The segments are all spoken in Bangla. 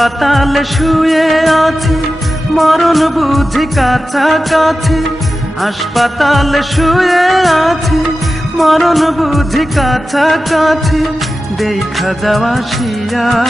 হাসপাতালে শুয়ে আছি, মরণ বুঝি কাছাকাছি। হাসপাতালে শুয়ে আছি, মরণ বুঝি কাছাকাছি। দেখা যাওয়া শিয়া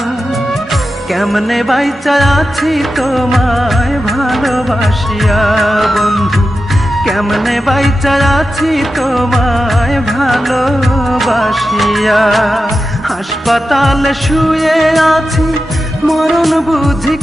কেমনে বাইচা আছি তোমায় ভালোবাসিয়া বন্ধু? কেমনে বাইচা আছি তোমায় ভালোবাসিয়া? হাসপাতালে শুয়ে আছি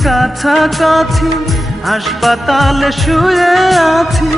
কাছাকাছি, হাসপাতালে শুয়ে আছি,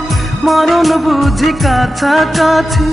মরণ বুঝি কাছাকাছি,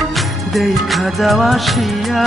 দেখা যাওয়া শিয়া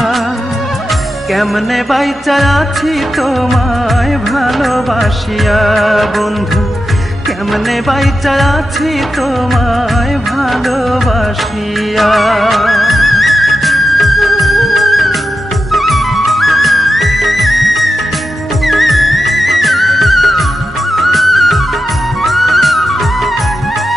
কেমনে বাইচা আছি তোমায় ভালোবাসিয়া, বন্ধু? কেমনে বাইচা আছি তোমায় ভালোবাসিয়া?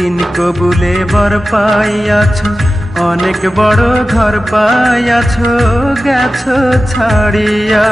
তিন কবুলে বর পাইয়াছ, অনেক বড় ঘর পাইয়াছ, গেছ ছাড়িয়া।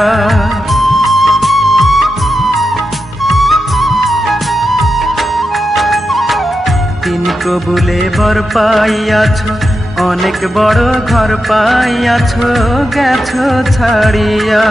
তিন কবুলে বর পাইয়াছ, অনেক বড় ঘর পাইয়াছ, গেছ ছাড়িয়া।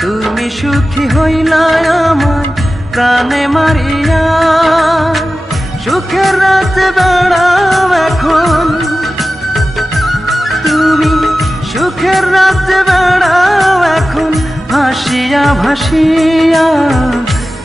তুমি সুখী হইলা আমায়, প্রাণে মারিয়া। সুখের রাতে বেড়াও এখন। তুমি সুখের রাতে বেড়াও এখন। ভাসিয়া ভাসিয়া,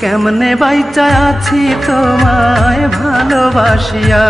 কেমনে বাইচা আছি তোমায় ভালোবাসিয়া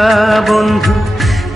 বন্ধু?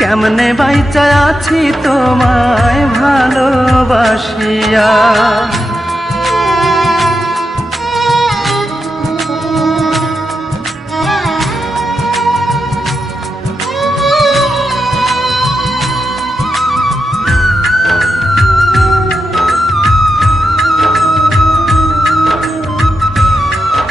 কেমনে বাইচা আছি তোমায় ভালোবাসিয়া?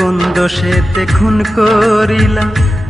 কোন দোষেতে খুন করিলা,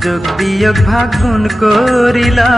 যোগ বিয়োগ ভাগ গুণ করিলা,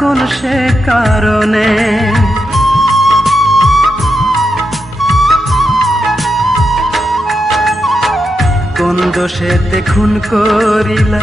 কোন সে কারণে? কোন দোষেতে খুন করিলা,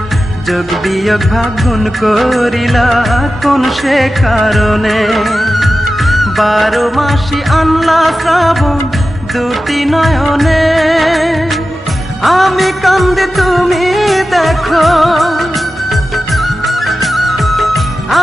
যোগ বিয়োগ ভাগ গুণ করিলা, কোন সে কারণে? বারো মাসি আনলা শ্রাবণ, দুটি নয়নে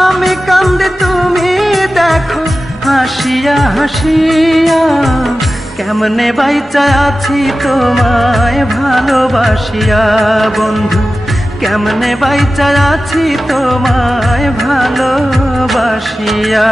আমি কান্দে তুমি দেখো, হাসিয়া হাসিয়া, কেমনে বাইচা আছি তোমায় ভালোবাসিয়া বন্ধু, কেমনে বাইচা আছি তোমায় ভালোবাসিয়া।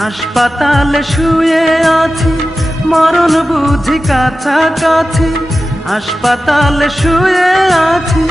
হাসপাতালে শুয়ে আছি, মরণ বুঝি কাছাকাছি, হাসপাতালে শুয়ে আছি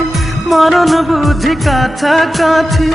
মরণ বুঝি কাছাকাছি,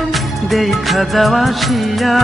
দেখা যাওয়া শিয়া।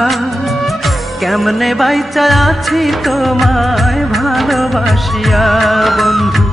কেমনে বাইচা আছি তোমায় ভালোবাসিয়া, বন্ধু?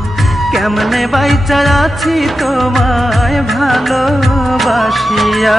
কেমনে বাইচা আছি তোমায় ভালোবাসিয়া?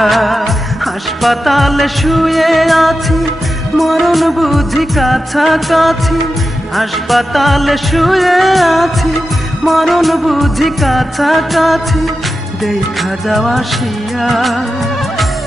হাসপাতালে শুয়ে আছি, মরণ বুঝি কাছাকাছি। হাসপাতালে শুয়ে আছি, মরণ বুঝি কাছাকাছি। দেখা যাওয়া শিয়া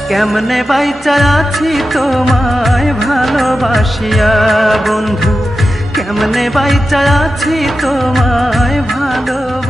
কেমনে বাইচা আছি তোমায় ভালোবাসিয়া? বন্ধু কেমনে বাইচা আছি তোমায় ভালোবাসি